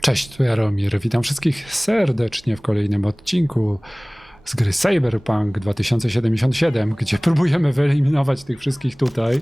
Cześć, tu Jaromir. Witam wszystkich serdecznie w kolejnym odcinku z gry Cyberpunk 2077, gdzie próbujemy wyeliminować tych wszystkich tutaj.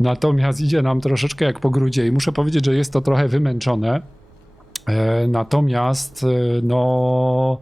Natomiast idzie nam troszeczkę jak po grudzie i muszę powiedzieć, że jest to trochę wymęczone. E, natomiast, e, no.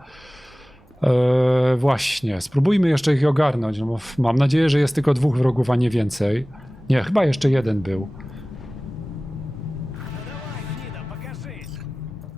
E, właśnie, spróbujmy jeszcze ich ogarnąć. No, mam nadzieję, że jest tylko dwóch wrogów, a nie więcej. Nie, chyba jeszcze jeden był.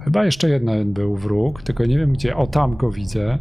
Chyba jeszcze jeden był wróg, tylko nie wiem gdzie. O, tam go widzę.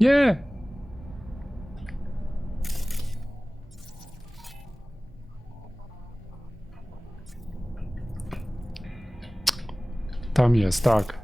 Nie! Tam jest, tak.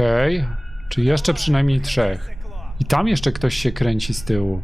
Okej. Czy jeszcze przynajmniej trzech. I tam jeszcze ktoś się kręci z tyłu.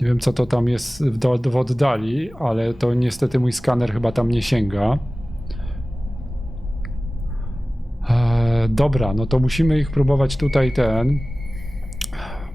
Nie wiem, co to tam jest w, do, w oddali, ale to niestety mój skaner chyba tam nie sięga. Eee, dobra, no to musimy ich próbować tutaj ten.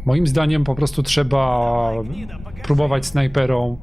Moim zdaniem po prostu trzeba próbować snajperą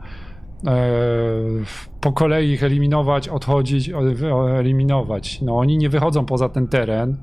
po kolei ich eliminować, odchodzić, wy- o- eliminować. No oni nie wychodzą poza ten teren,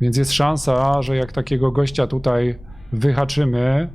więc jest szansa, że jak takiego gościa tutaj wyhaczymy,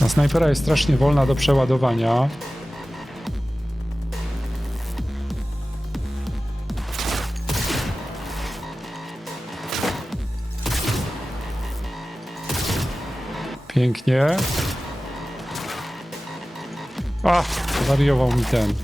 Ta snajpera jest strasznie wolna do przeładowania. Pięknie. A, wariował mi ten.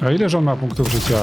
A ileż on ma punktów życia?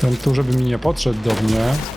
Ten tu, żeby mi nie podszedł do mnie.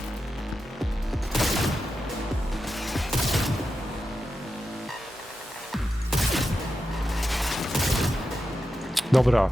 Dobra.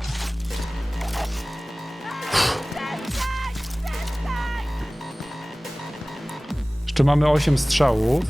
Jeszcze mamy 8 strzałów.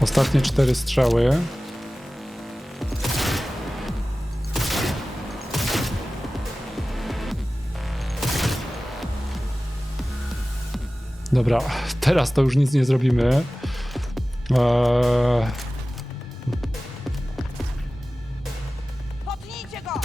Ostatnie cztery strzały. Dobra, teraz to już nic nie zrobimy. Eee, Potnijcie go!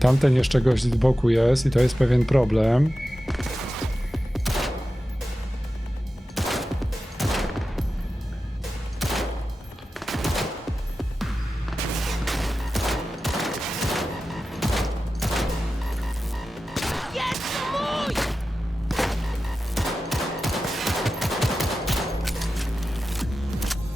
tamten jeszcze gość z boku jest i to jest pewien problem.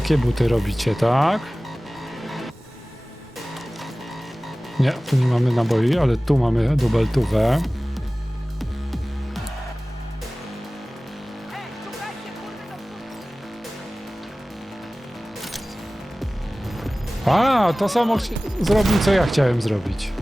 Takie buty robicie, tak? Nie, tu nie mamy naboi, ale tu mamy dubeltówę. A, to samo zrobił, co ja chciałem zrobić.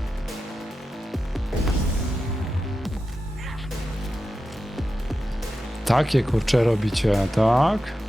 Takie kurcze robicie, tak?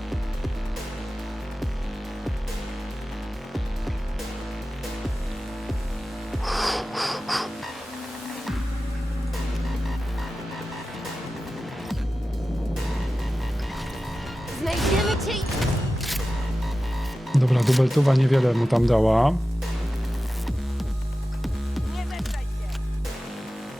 Dubeltuwa niewiele mu tam dała.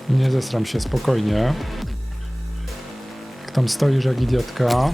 Nie zesram się spokojnie. Tam stoisz jak idiotka?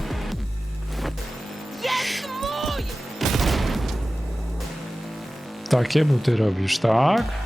Takie buty robisz, tak?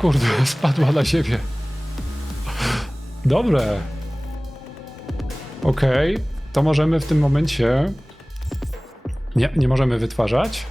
kurde, spadła na siebie. Dobre. Okej, okay, to możemy w tym momencie... Nie, nie możemy wytwarzać.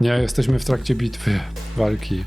Nie, jesteśmy w trakcie bitwy, walki.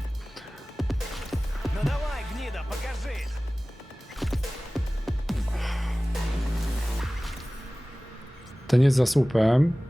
Ten jest za słupem.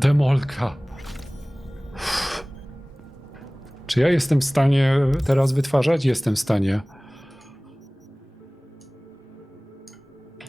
Demolka. Uff. Czy ja jestem w stanie teraz wytwarzać? Jestem w stanie.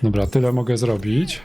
Dobra, tyle mogę zrobić.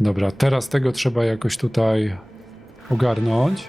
Dobra, teraz tego trzeba jakoś tutaj ogarnąć.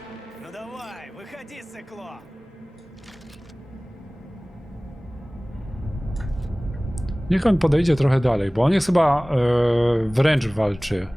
Niech on podejdzie trochę dalej, bo on jest chyba e, wręcz walczy.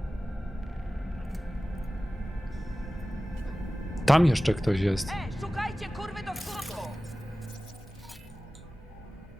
Tam jeszcze ktoś jest.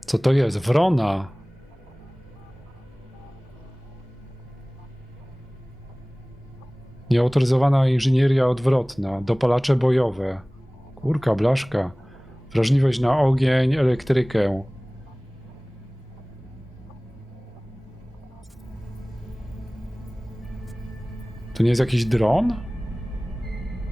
Co to jest? Wrona. Nieautoryzowana inżynieria odwrotna. Dopalacze bojowe. Kurka, blaszka. Wrażliwość na ogień, elektrykę. To nie jest jakiś dron?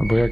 Albo jak...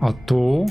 A tu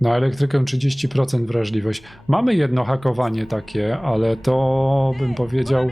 na elektrykę 30% wrażliwość. Mamy jedno hakowanie takie, ale to bym powiedział.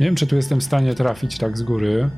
Nie wiem, czy tu jestem w stanie trafić tak z góry.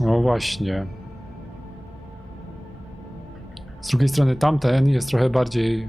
No właśnie. Z drugiej strony tamten jest trochę bardziej.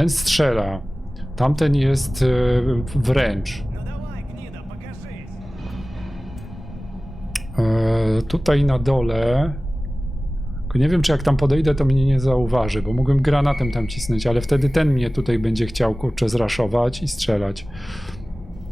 Ten strzela. Tamten jest e, wręcz. E, tutaj na dole. Nie wiem, czy jak tam podejdę, to mnie nie zauważy, bo mógłbym granatem tam cisnąć, ale wtedy ten mnie tutaj będzie chciał kurczę zraszować i strzelać.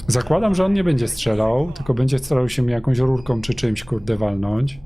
Zakładam, że on nie będzie strzelał, tylko będzie starał się mi jakąś rurką czy czymś kurde walnąć.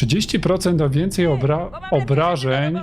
Trzydzieści procent więcej obra obrażeń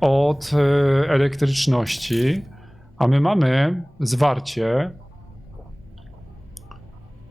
od e, elektryczności, a my mamy zwarcie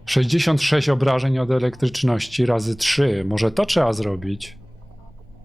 66 obrażeń od elektryczności razy 3. Może to trzeba zrobić.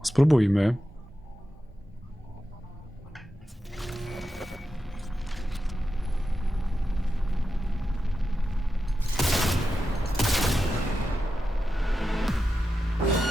Spróbujmy.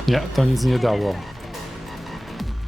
Nie, to nic nie dało.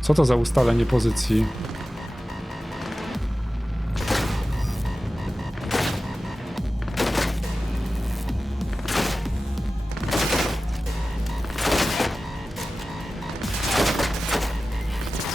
Co to za ustalenie pozycji?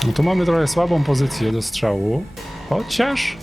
No tu mamy trochę słabą pozycję do strzału. Chociaż.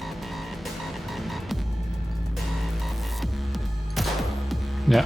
Nie.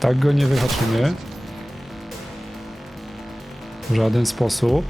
Tak go nie wyhaczymy. W żaden sposób.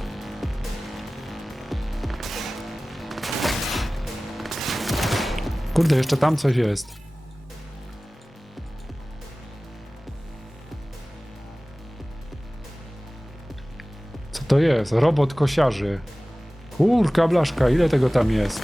Kurde, jeszcze tam coś jest. Co to jest? Robot kosiarzy. Kurka blaszka, ile tego tam jest?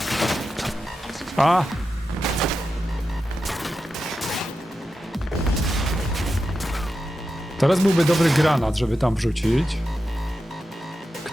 A! Teraz byłby dobry granat, żeby tam wrzucić.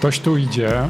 Ktoś tu idzie.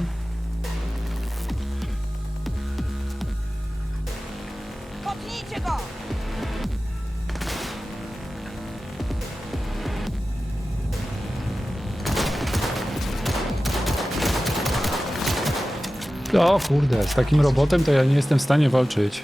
Go! O kurde, z takim robotem to ja nie jestem w stanie walczyć.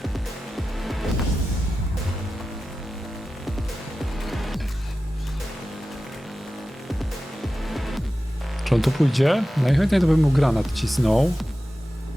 pójdzie. Najchętniej to bym mu granat cisnął.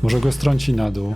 Może go strąci na dół.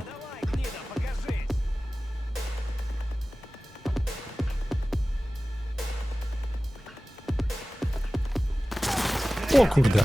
O kurde.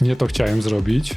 Nie to chciałem zrobić.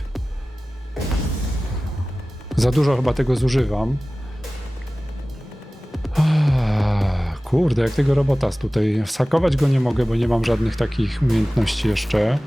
Za dużo chyba tego zużywam. Kurde, jak tego robota tutaj. Sakować go nie mogę, bo nie mam żadnych takich umiejętności jeszcze.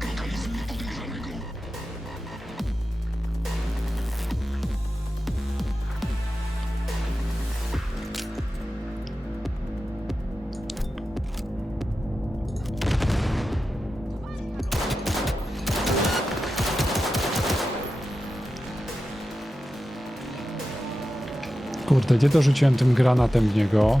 Kurde, gdzie to rzuciłem tym granatem w niego?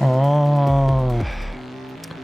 O,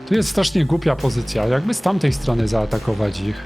Tu jest strasznie głupia pozycja. Jakby z tamtej strony zaatakować ich.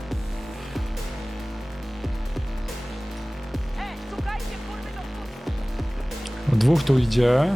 Dwóch tu idzie.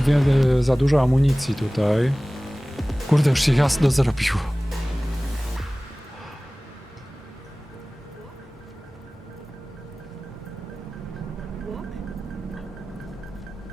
Wiele, za dużo amunicji tutaj. Kurde, już się jasno zrobiło.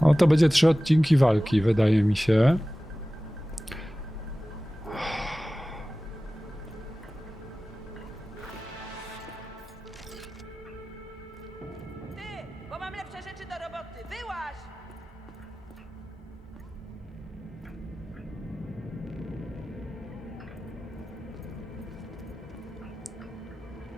O, to będzie trzy odcinki walki, wydaje mi się.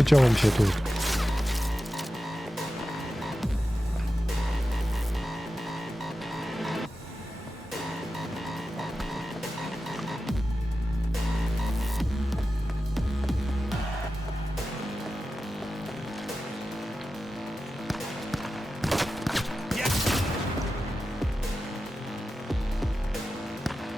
A, przyciąłem się tu.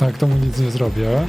Tak, to mu nic nie zrobię.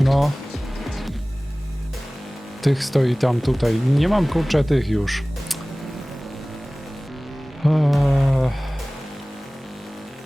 No. Tych stoi tam tutaj. Nie mam kurczę tych już. Eee,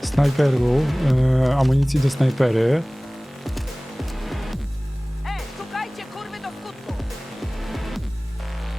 snajperu, eee, amunicji do snajpery. Ej, szukajcie kurwy do skutku!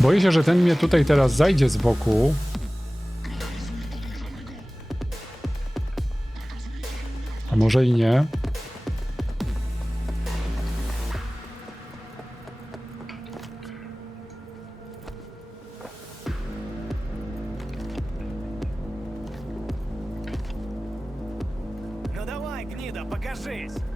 Boję się, że ten mnie tutaj teraz zajdzie z boku. może i nie.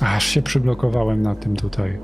Aż się przyblokowałem na tym tutaj.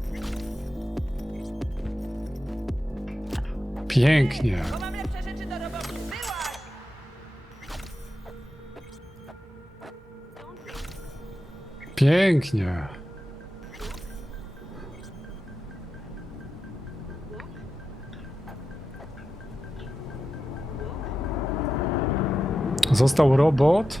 Został robot.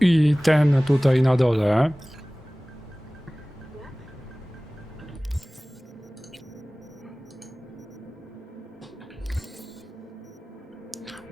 I ten tutaj na dole.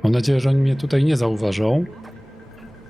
Mam nadzieję, że oni mnie tutaj nie zauważą.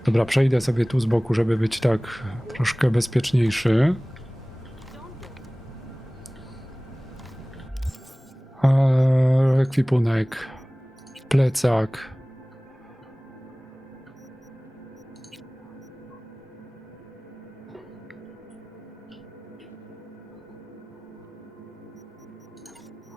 Dobra, przejdę sobie tu z boku, żeby być tak troszkę bezpieczniejszy. Eee, ekwipunek, plecak.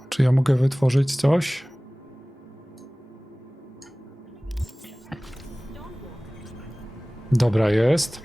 Czy ja mogę wytworzyć coś? Dobra jest.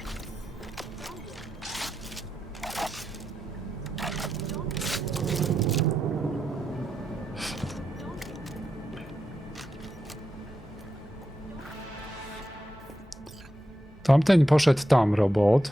Tamten poszedł tam, robot.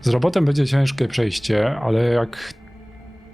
Z robotem będzie ciężkie przejście, ale jak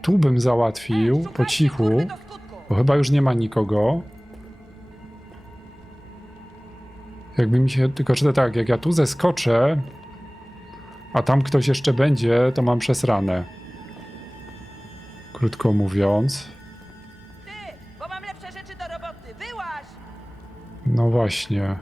tu bym załatwił po cichu, bo chyba już nie ma nikogo. Jakby mi się, tylko czy to tak, jak ja tu zeskoczę, a tam ktoś jeszcze będzie, to mam przesrane. Krótko mówiąc. Ty, bo mam lepsze rzeczy do roboty. Wyłaź! No właśnie.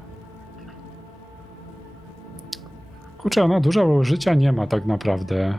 Kurczę, ona dużo życia nie ma tak naprawdę.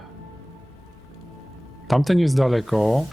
Tamten jest daleko.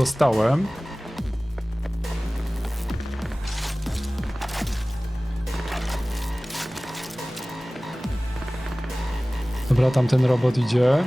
Dostałem. Dobra, tam ten robot idzie.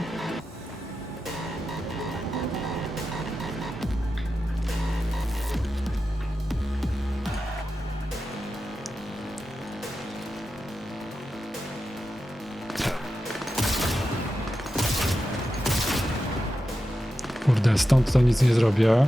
Stąd to nic nie zrobię.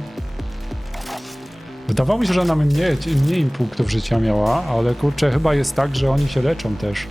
Wydawało mi się, że ona mniej, mniej punktów życia miała, ale kurczę, chyba jest tak, że oni się leczą też.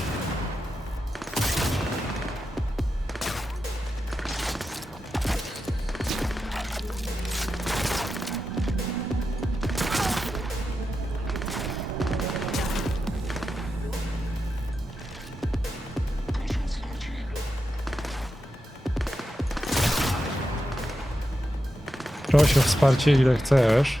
proś o wsparcie ile chcesz.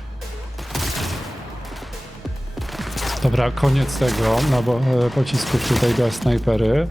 Dobra, koniec tego no bo, e, pocisków tutaj dla snajpery.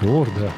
Kurde.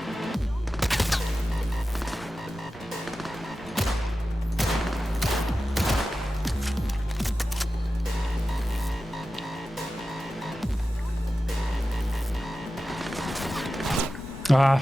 A,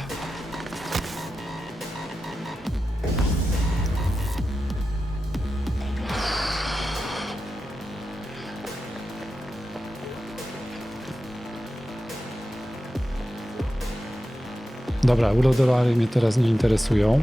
Dobra, ulodolary mnie teraz nie interesują.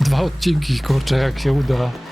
Dwa odcinki, kurczę, jak się uda.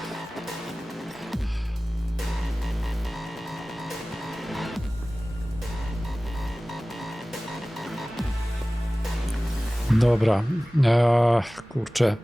Dobra. Eee, kurczę.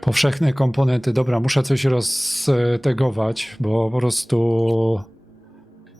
Powszechne komponenty. Dobra, muszę coś roztegować, bo po prostu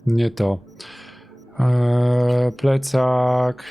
nie to. Eee, plecak.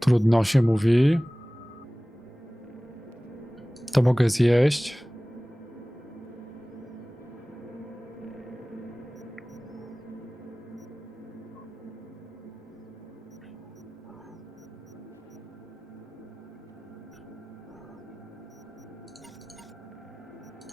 Trudno się mówi. To mogę zjeść.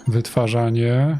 Wytwarzanie.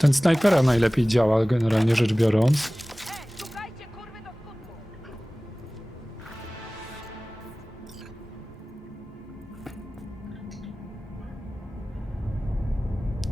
Ten snajpera najlepiej działa, generalnie rzecz biorąc.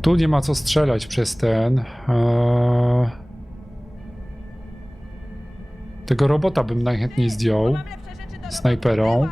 Tu nie ma co strzelać przez ten. Eee... Tego robota bym najchętniej zdjął. Snajperą.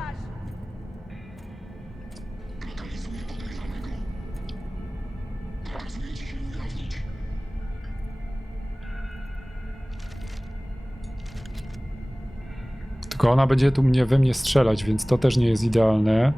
Tylko ona będzie tu mnie we mnie strzelać, więc to też nie jest idealne.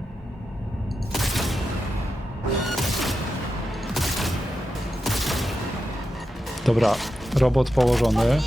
Dobra, robot położony.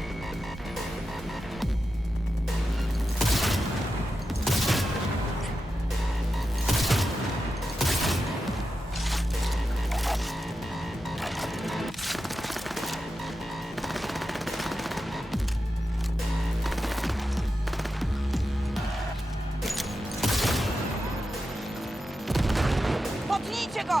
Podnijcie go!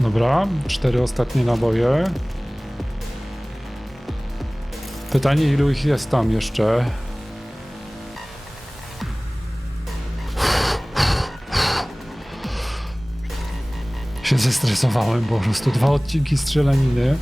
Dobra, cztery ostatnie naboje. Pytanie, ilu ich jest tam jeszcze? Zestresowałem po prostu. Dwa odcinki strzelaniny.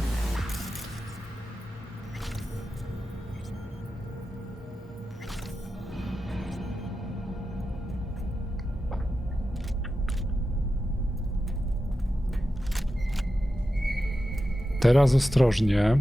Teraz ostrożnie.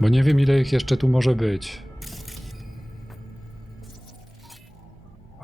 Bo nie wiem, ile ich jeszcze tu może być.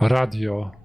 Radio.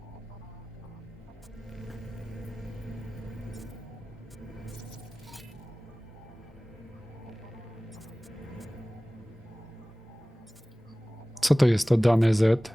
Co to jest to dane Z?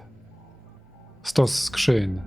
Stos skrzyń.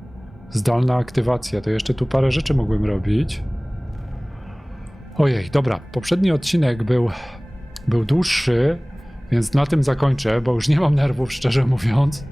Zdalna aktywacja. To jeszcze tu parę rzeczy mogłem robić. Ojej, dobra. Poprzedni odcinek był, był dłuższy, więc na tym zakończę, bo już nie mam nerwów, szczerze mówiąc,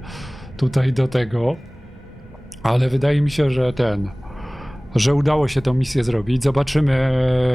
tutaj do tego. Ale wydaje mi się, że ten, że udało się tą misję zrobić. Zobaczymy,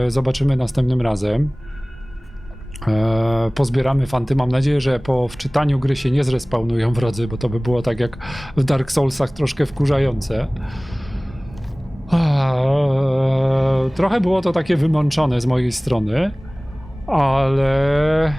zobaczymy następnym razem. E, pozbieramy fanty. Mam nadzieję, że po wczytaniu gry się nie zrespawnują wrodzy, bo to by było tak jak w Dark Soulsach troszkę wkurzające. Eee, Trochę było to takie wymączone z mojej strony, ale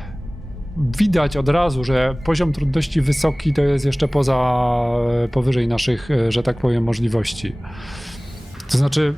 widać od razu, że poziom trudności wysoki to jest jeszcze poza, powyżej naszych, e, że tak powiem, możliwości. To znaczy,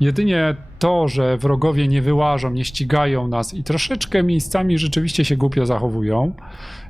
Jedynie to, że wrogowie nie wyłażą, nie ścigają nas i troszeczkę miejscami rzeczywiście się głupio zachowują,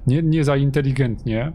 nie, nie za inteligentnie, e,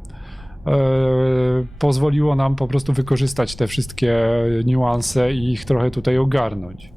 pozwoliło nam po prostu wykorzystać te wszystkie niuanse i ich trochę tutaj ogarnąć.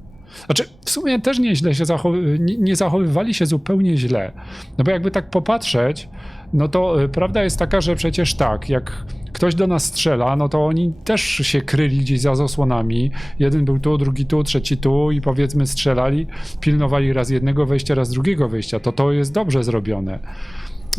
Znaczy, w sumie też nieźle się zachowy- nie, nie zachowywali się zupełnie źle. No bo jakby tak popatrzeć, no to y, prawda jest taka, że przecież tak, jak ktoś do nas strzela, no to oni też się kryli gdzieś za zasłonami. Jeden był tu, drugi tu, trzeci tu i powiedzmy strzelali, pilnowali raz jednego wejścia, raz drugiego wejścia. To to jest dobrze zrobione.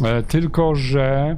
E, tylko, że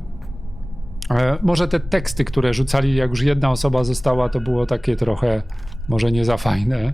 e, może te teksty, które rzucali, jak już jedna osoba została, to było takie trochę może nie za fajne,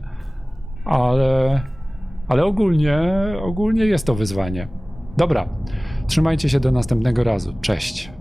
ale, ale ogólnie, ogólnie jest to wyzwanie. Dobra, trzymajcie się do następnego razu. Cześć.